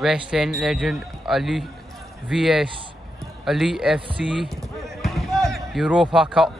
West End legend Ali vs Elite FC Europa Cup.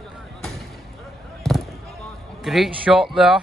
Great shot there.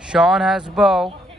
Shaun has ball.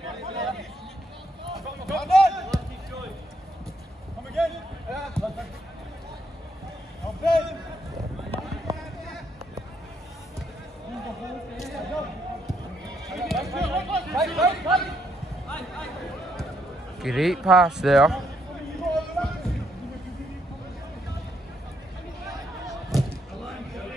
Great pass there.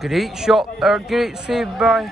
Great shot uh, or great save by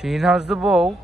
Sheen has the ball.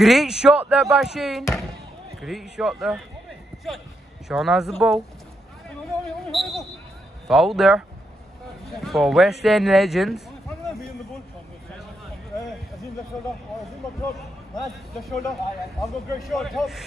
Great shot there by Shane. Great shot there. Shaun has the ball. Foul there for West End Legends.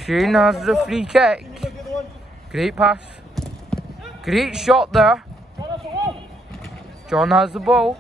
Shane has the free kick. Great pass. Great shot there. John has the ball.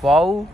Foul.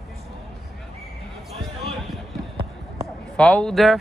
Foul there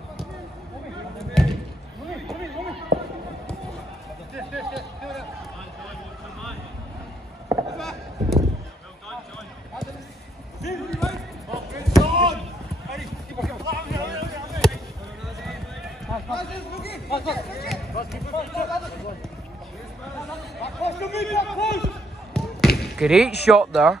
Great shot there.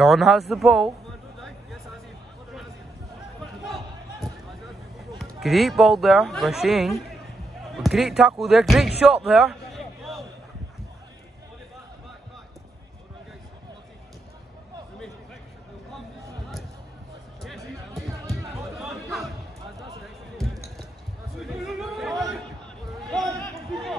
John has the ball. Great ball there Shane. Great tackle there, great shot there.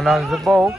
Shaun has the ball.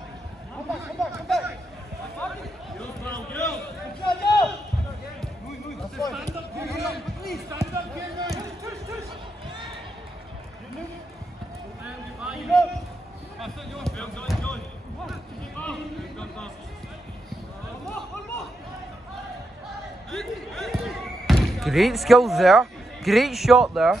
Great skills there. Great shot there.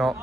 Shot.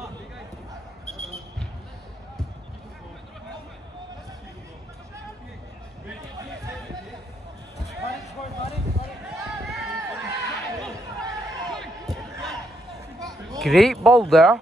Great ball there.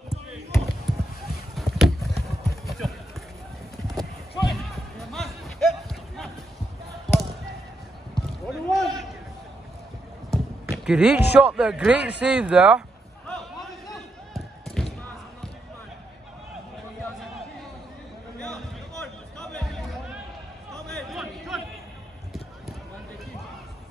Great shot there, great save there.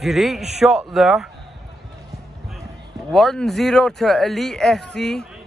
Great shot there. 1-0 to Elite FC.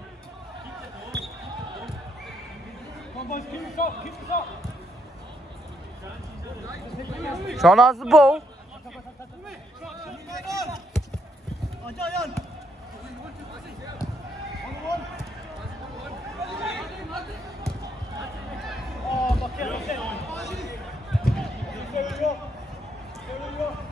Shaun has the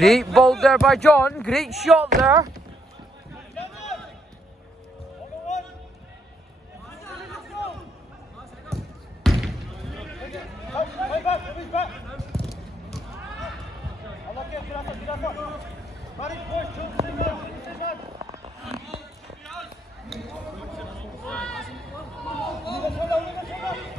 Great ball there by John. Great shot there.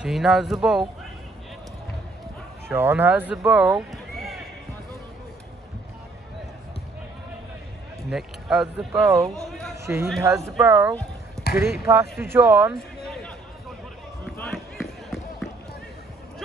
Sheen has the ball. Shaun has the ball. Nick has the ball. Sheen has the ball. Great pass to John.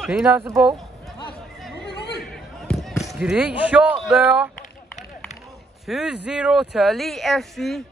Sheen has the ball. Great shot there. 2-0 to Elite FC.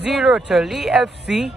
2-0 to Elite FC.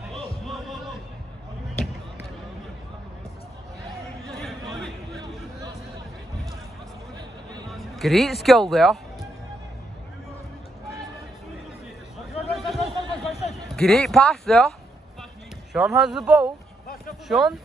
Great skill there. Great pass there. Shaun has the ball. Shaun.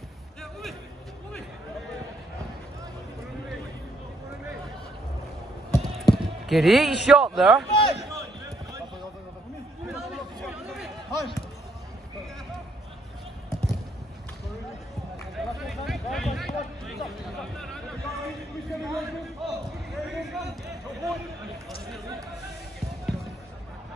Great shot there.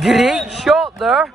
Great shot there.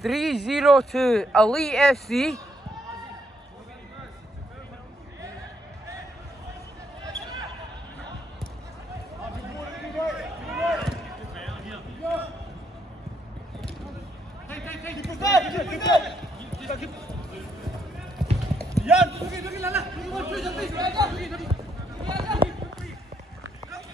3-0 to Elite FC.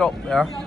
Shot there.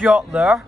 Shot there.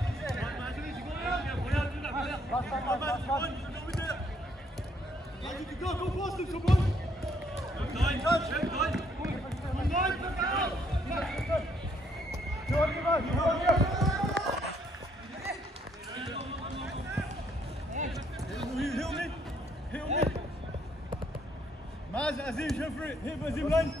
Maz, Azeem, Jeffrey, hit Azeem line. Keep going to me.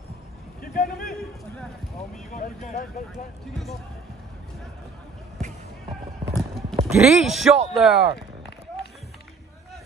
Oh, me, you got to Great shot there.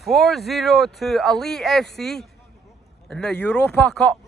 4-0 to Elite FC in the Europa Cup.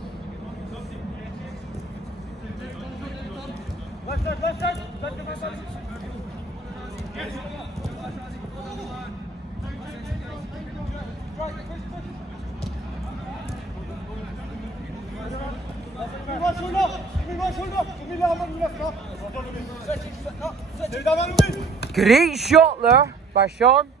Great shot there by Sean.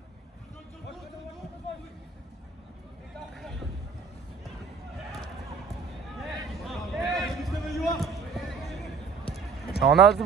The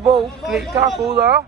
shoulder. Uh,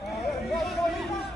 right, right, right.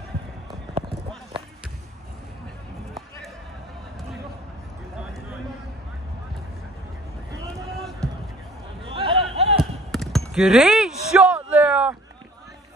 Great shot there.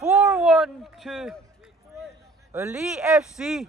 4-1 to Elite FC.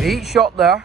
Great shot there.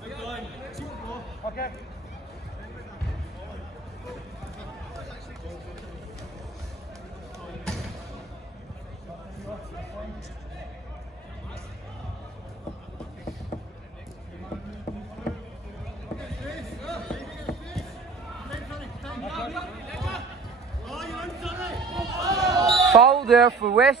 Foul for West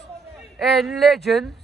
End Legends.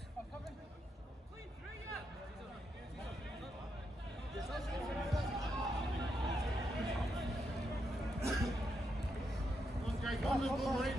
Great shot there.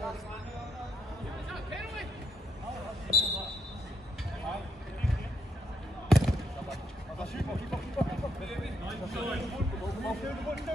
That's it.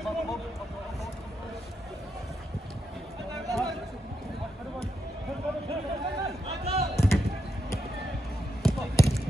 Right.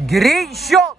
What shot.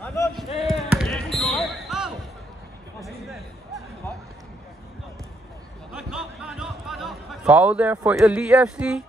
Arnold. Foul there for Elite FC.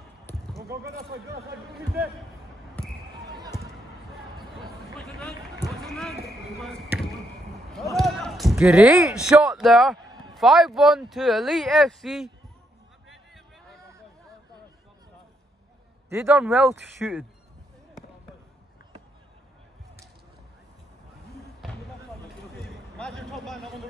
Great shot there. 5-1 to Elite FC. They done well to shoot.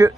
it.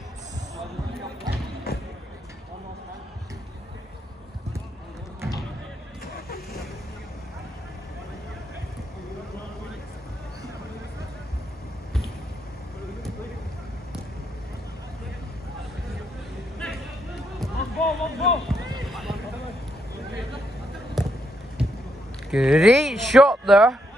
Great shot there.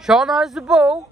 Shaun has the ball.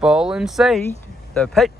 Ball inside the pitch.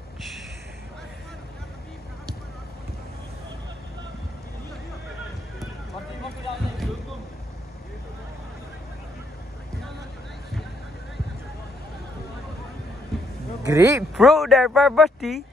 Great pro Buddy.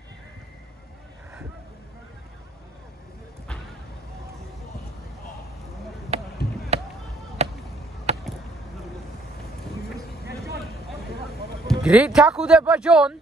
Great tackle there by John.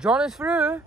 John is through.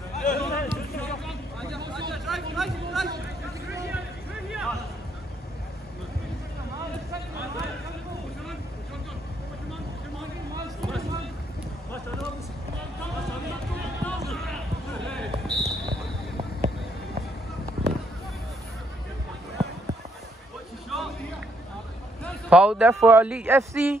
Foul there for Elite FC.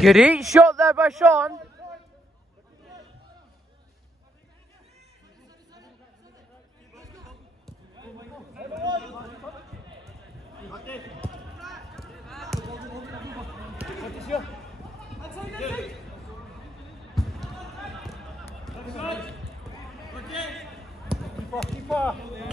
Great shot there by Shaun.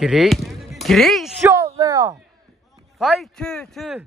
Great, great shot there. 5 2 2.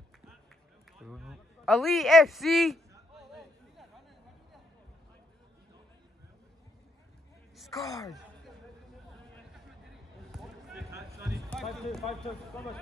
Elite FC.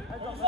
Heads up,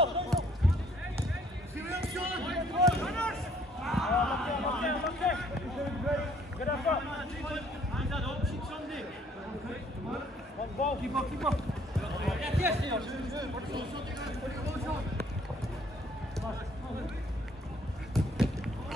up.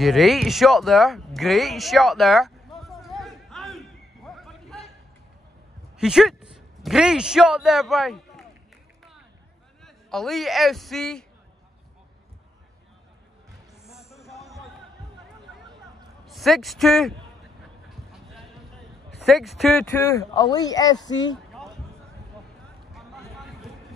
Great shot there. Great shot there. He shoots. Great shot there by Elite FC. Six two. Six two. Elite FC.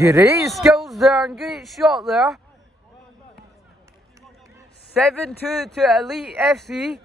Great skills there and great shot there. 7 2 to Elite FC.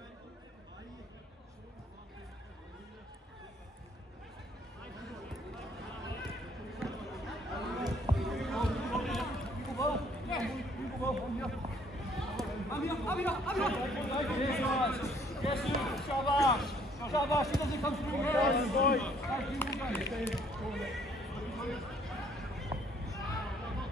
Shabash. Shabash, he doesn't come through here. Boy.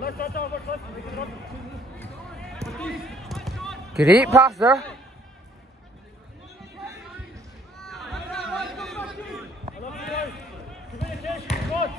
Left, left, left, left, left. Pass there. Communication, good.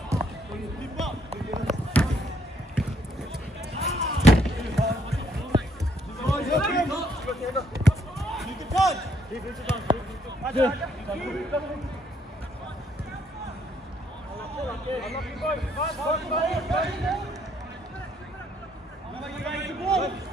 Keep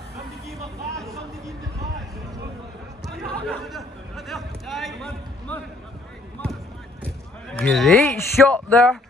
Great shot there.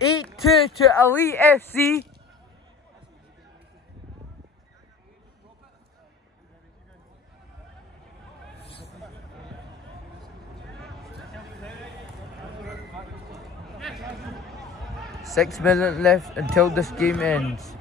8-2 to Elite FC. Six minutes left until this game ends.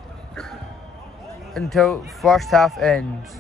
Until first half ends.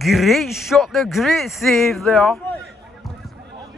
Great shot the great save there.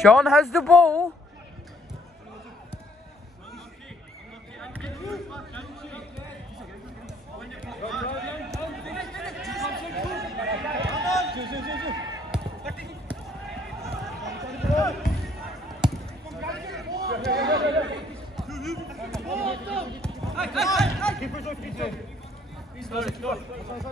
Shaun has the ball.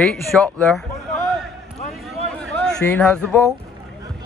Great shot there. Shane has the ball.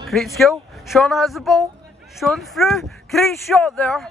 Great skill. Shaun has the ball. Shaun through. Great shot there.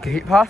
Great pass.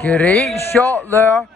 Great shot there.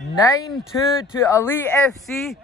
9-2 to Elite FC.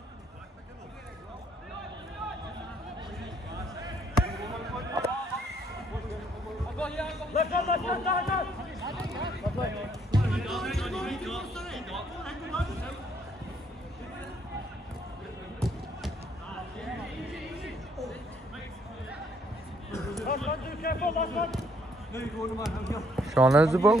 Shaun has the ball.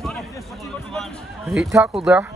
Great tackle there.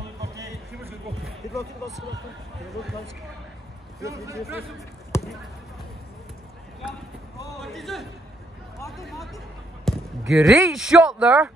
Great shot there.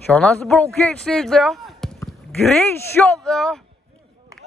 Shaun has the ball. Great save there. Great shot there.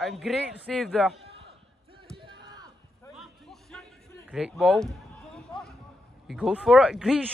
And great save there. Great ball. He goes for it. Great,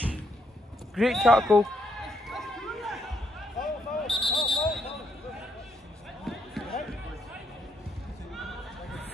Great tackle.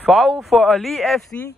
Foul for Elite FC.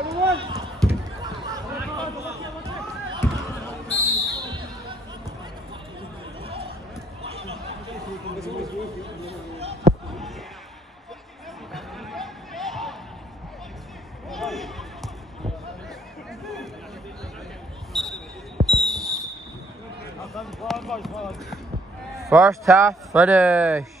First half finish.